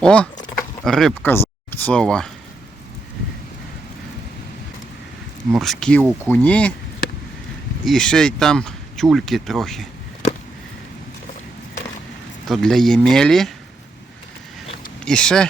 О, рибка запцова. Морські окуні. І ще й там тюльки трохи. То для ємелі. І ще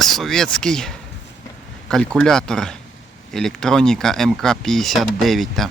совєтський калькулятор. Електроніка МК-59 там.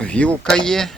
Вілка є.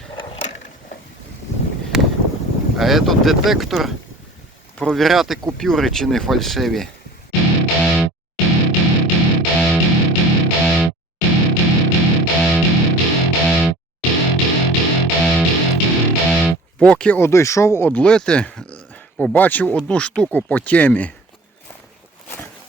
А этот детектор провіряти купюри чи не фальшиві. Поки одійшов одлити, побачив одну штуку по темі.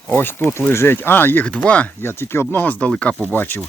Ось тут лежить. А, їх два. Я тільки одного здалека побачив.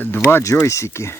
Е, Два джойсики.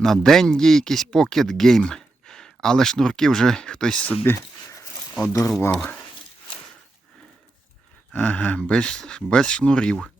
На денді якийсь Pocket Game. Але шнурки вже хтось собі одорвав. Ага, без, без шнурів.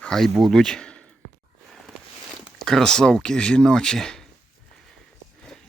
Хай будуть кросовки жіночі.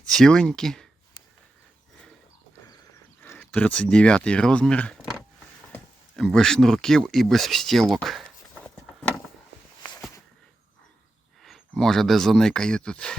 Ціленькі. 39 розмір. Без шнурків і без встілок. Може де заникаю тут.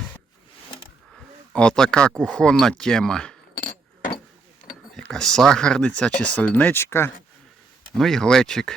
Отака кухонна тема. Якась сахарниця чи сольничка. Ну і глечик.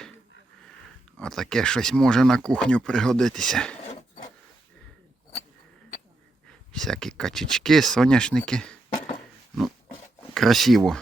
Отаке щось може на кухню пригодитися. Всякі качечки, соняшники. Ну, красиво.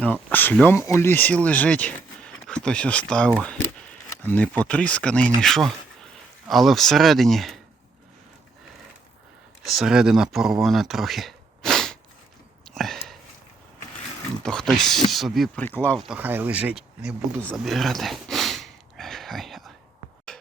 О, шльом у лісі лежить. Хтось оставив. Не потрісканий, ні що. Але всередині. Середина порвана трохи. Ну, то хтось собі приклав, то хай лежить. Не буду забирати. Хай.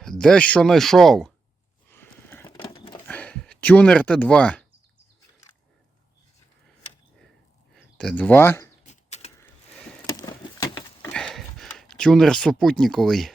Дещо знайшов. Тюнер Т2. Т2. Тюнер супутниковий.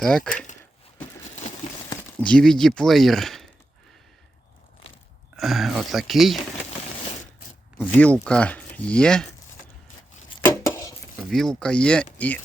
Так. DVD плеєр. Е, Отакий. Вілка є. Вілка є і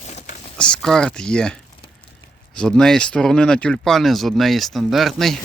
скарт є. З однієї сторони на тюльпани, з однієї стандартний.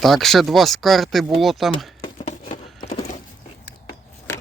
Так, ще два скарти було там.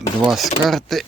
Два скарти.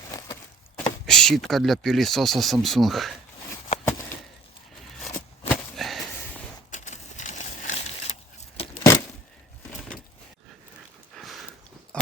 Щітка для пилісоса Samsung.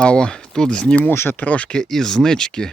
А о, тут зніму ще трошки із знички.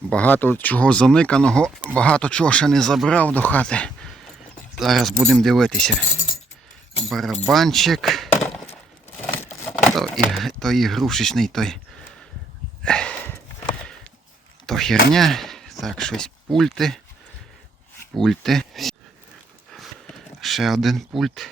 Багато чого заниканого, багато чого ще не забрав до хати. Зараз будемо дивитися. Барабанчик. То, і, то той. То херня. Так, щось пульти. Пульти. Ще один пульт.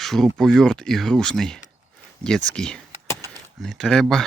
Шуруповерт ігрушний. Детський. Не треба.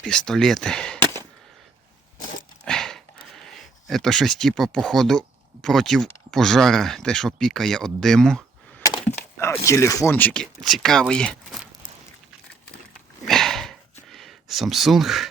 Пістолети. Это щось типа, походу, проти пожара, те, що пікає від диму. Телефончики цікаві. Samsung.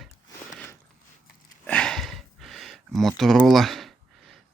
Motorola.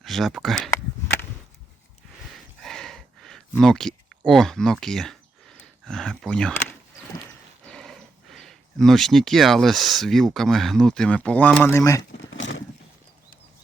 Жабка. Nokia. О, Nokia. Ага, поняв. Ночники, але з вілками гнутими, поламаними.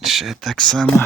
Ще так само.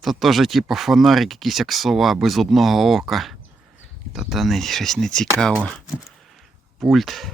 Це теж типу фонарик якийсь як сова, без одного ока. Та та не, щось не цікаво. Пульт.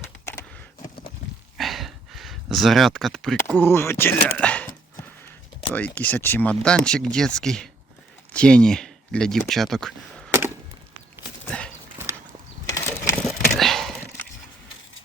Зарядка від прикурювателя. То якийсь чемоданчик детський. Тіні для дівчаток.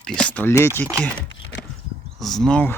Пістолетики. Знов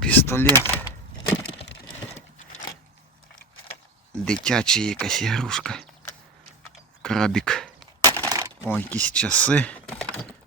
пістолет. Дитяча якась ігрушка. Крабік. О, якісь часи.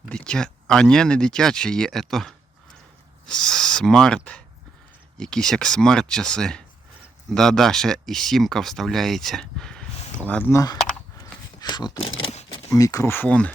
Дитя... А ні, не дитячі є, це смарт. Якісь як смарт часи. Да-да, ще і сімка вставляється. Ладно. Що тут? Мікрофон.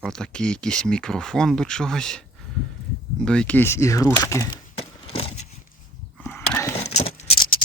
Отакий якийсь мікрофон до чогось. До якоїсь ігрушки.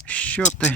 Що ти?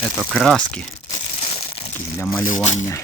Це краски такі для малювання.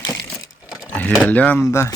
Гірлянда.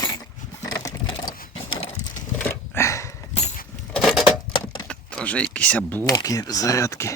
Теж якісь блоки зарядки.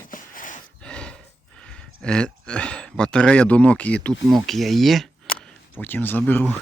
Е, батарея до Nokia. Тут Nokia є. Потім заберу.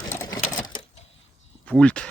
Пульт.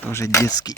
Теж детський.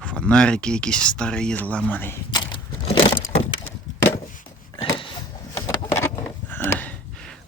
Фонарики якісь старі зламані.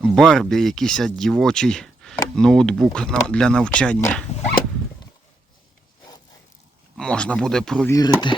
Барбі, якийсь дівочий ноутбук для навчання. Можна буде провірити.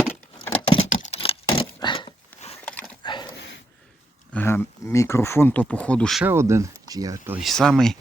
Мікрофон то походу ще один, чи я той самий.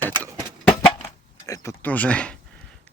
Это, это тоже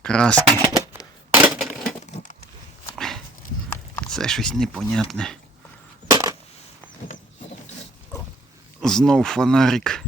краски. Це щось непонятне. Знов фонарик.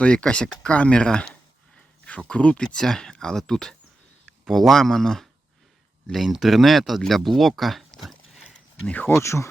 Це якась як камера, що крутиться, але тут поламано для інтернету, для блока. Не хочу.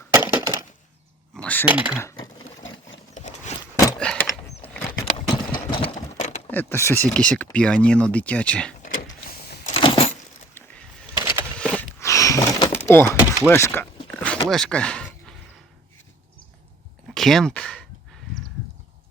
Машинка. Це щось якесь як піаніно дитяче. О, флешка. Флешка. Кент.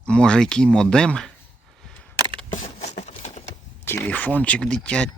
Може який модем. Телефончик дитять.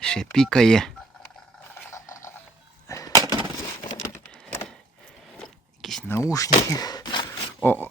Ще пікає. Якісь наушники. О.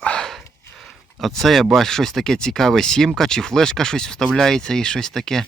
Оце я бачу щось таке цікаве сімка, чи флешка щось вставляється і щось таке.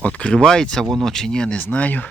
Откривається воно чи ні, не знаю.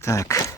Так.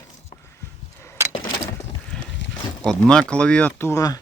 Одна клавіатура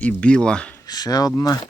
і біла ще одна.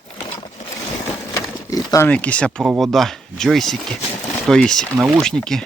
І там якісь провода, джойсики, то є наушники.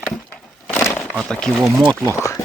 А такий во мотлох.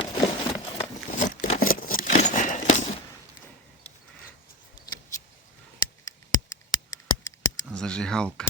Зажигалка.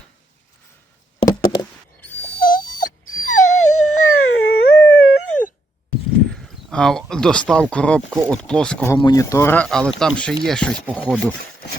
А достав коробку від плоского монітора, але там ще є щось, походу.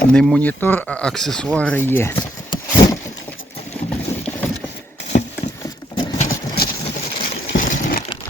Не монітор, а аксесуари є.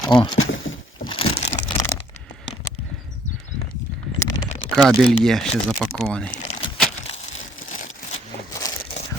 О. Кабель є ще запакований.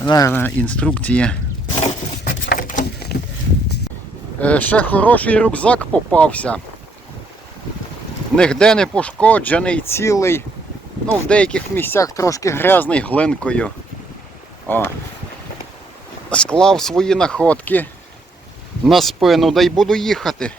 Зараз інструкція. Е, Ще хороший рюкзак попався. Нігде не пошкоджений, цілий. Ну, в деяких місцях трошки грязний глинкою. О. Склав свої находки на спину, да й буду їхати.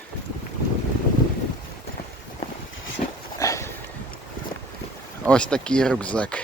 Ось такий рюкзак.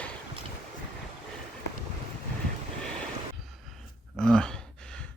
Е,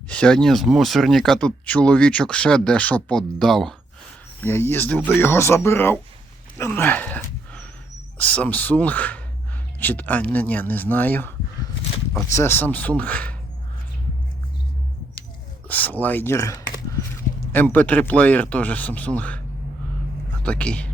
Сьогодні з мусорника тут чоловічок ще дещо поддав. Я їздив до його забирав. Samsung. Чи... А, не, ні, не знаю. Оце Samsung. Слайдер. MP3 плеєр теж Samsung. Такий.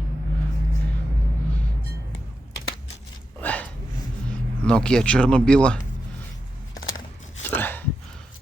Nokia чорно-біла.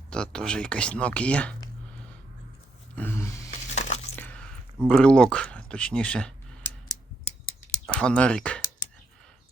Та теж якась Nokia. брелок, точніше фонарик,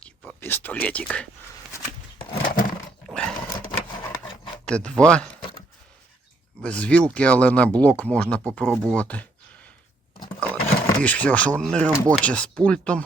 типа пістолетик. Т2. Без вілки, але на блок можна попробувати. Але тут все, що не робоче з пультом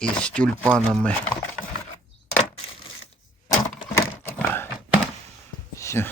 і з тюльпанами. Все.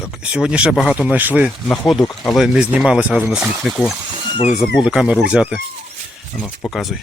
Так, сьогодні ще багато знайшли находок, але не знімали зразу на смітнику, бо забули камеру взяти. Ану, показуй.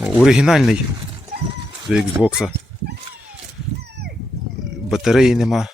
О, оригінальний до Xbox. Батареї нема.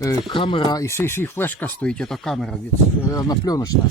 Е, Камера і ще флешка стоїть, це камера від е, пленочна.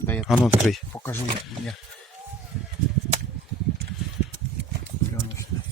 Дай я Ану, відкрий. покажу. Ні.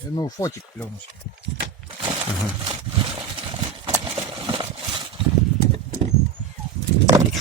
Е, Ну, фотик пленочний. Тут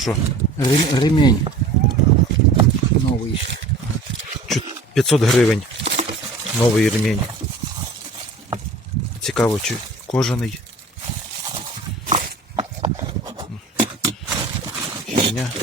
що? Ремень. Новий. ще. Чу- 500 гривень. Новий ремінь. Цікаво, чи кожаний. Херня.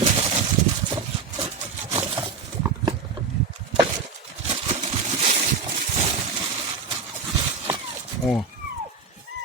О,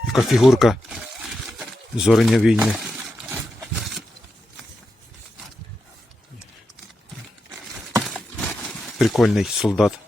яка фігурка зорення війни. Прикольний солдат.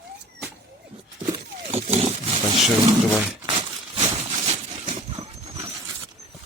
Дальше відкривай.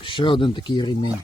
Ще один такий ремень.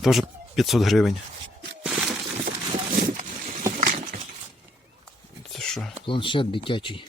Тоже 500 гривень. Це що? Планшет дитячий.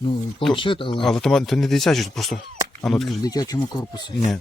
Ну, планшет, але, Але то, то не дитячий, то просто. А ну, в дитячому корпусі. ні.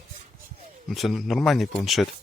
Ну це нормальний планшет.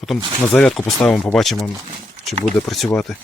Потім на зарядку поставимо, побачимо, чи буде працювати.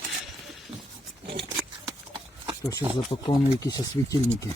То ще запаковані якісь освітильники.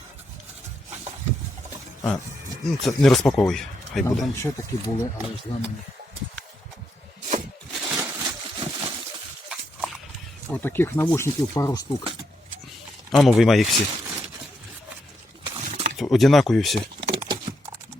А, ну це не розпаковуй. Хай буде. там ще такі були, але зламані. Отаких навушників пару штук. А ну виймай їх всі. Одинакові всі.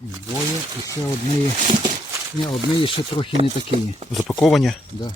Двоє і ще однієї. Ні, однієї ще трохи не такі. Запаковані. Да.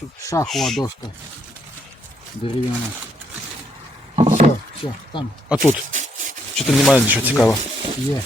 Тут шахова доска. Дерев'яна. Все, все, там А тут. Чи то немає нічого цікавого? є.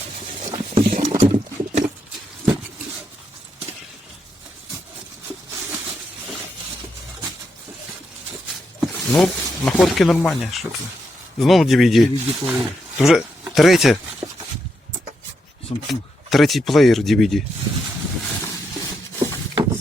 Ну, находки нормальні. Що це? Знову DVD. DVD-плеєр. Це вже третє, Samsung. третій плеєр DVD.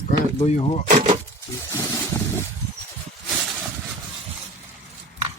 Скажеш до його.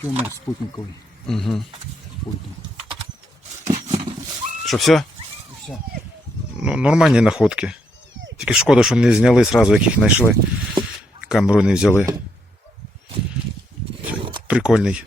Тюмер спутниковий. Угу. Пультом. Що все? Все. Ну, нормальні находки. Тільки шкода, що не зняли сразу, як їх знайшли. Камеру не взяли. Прикольний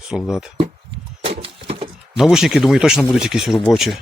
солдат. Навушники, думаю, точно будуть якісь робочі.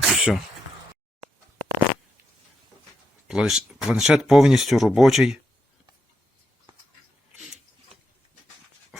Все. Планшет повністю робочий.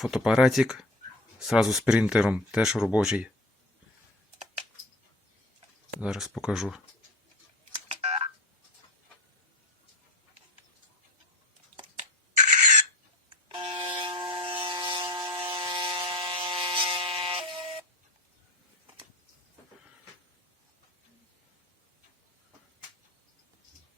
Фотоапаратик. Сразу з принтером теж робочий. Зараз покажу.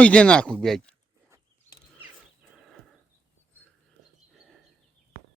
Ну йди нахуй, блядь.